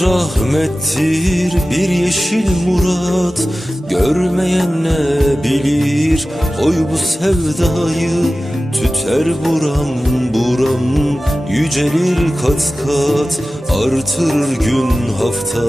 rahmettir bir yeşil murat. Görmeyen ne bilir oy bu sevdayı Tüter buram buram. Yücelir kat kat Artırır gün hafta.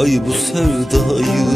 Ay bu sevdayı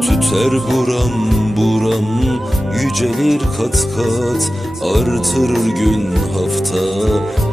Tüter buram buram. Yücelir kat kat Artırır gün hafta.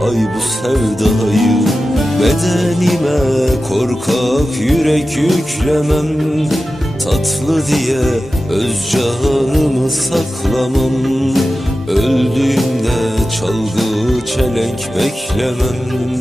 Ay bu sevdayı Bedenime korkak yürek yüklemem Tatlı diye öz canımı saklamam. Öldüğümde çalgı çelenk beklemem.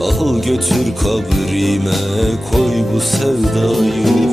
Al götür kabrime koy bu sevdayı.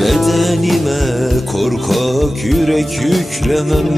Bedenime korkak yürek yüklemem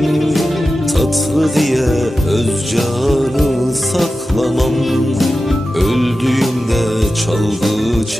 Tatlı diye öz canımı saklamam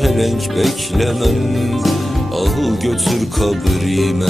çelenk beklemem. Al götür kabrime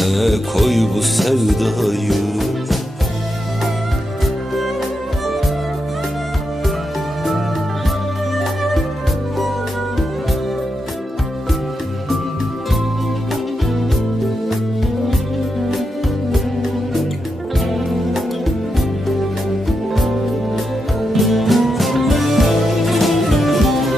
koy bu sevdayı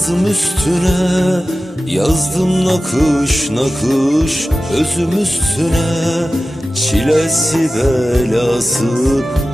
kızım üstüne Yazdım nakış nakış. Özüm üstüne Çilesi belası.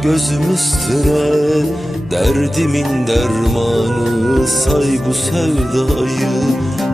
Gözüm üstüne Derdimin dermanı. Say bu sevdayı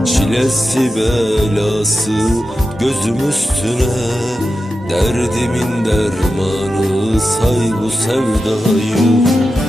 Çilesi belası. Gözüm üstüne Derdimin dermanı say bu sevdayı.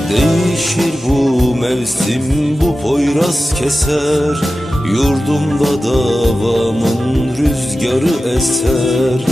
Değişir bu mevsim bu poyraz keser. Yurdumda davamın rüzgarı eser.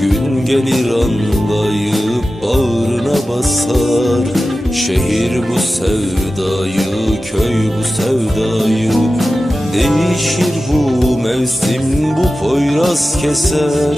Gün gelir anlayıp bağrına basar. Şehir bu sevdayı, köy bu sevdayı. Değişir bu mevsim bu poyraz keser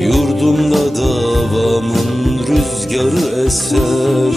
Yurdumda davamın rüzgarı eser.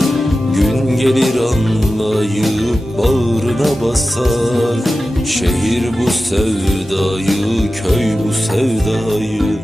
Gün gelir anlayıp bağrına basar. Şehir bu sevdayı, köy bu sevdayı.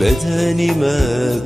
Bedenime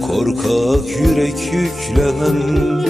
korkak yürek yüklemem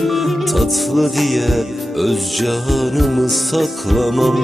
Tatlı diye öz canımı saklamam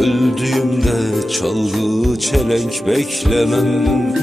Öldüğümde çalgı çelenk beklemem.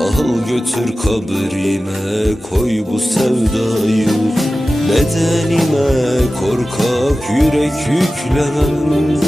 Al götür kabrime koy bu sevdayı. Bedenime korkak yürek yüklemem.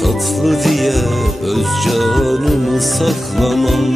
Tatlı diye öz canımı saklamam.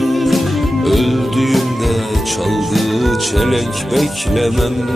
Öldüğümde çalgı çelenk beklemem.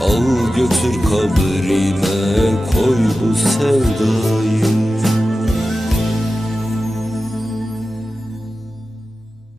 Al götür kabrime koy bu sevdayı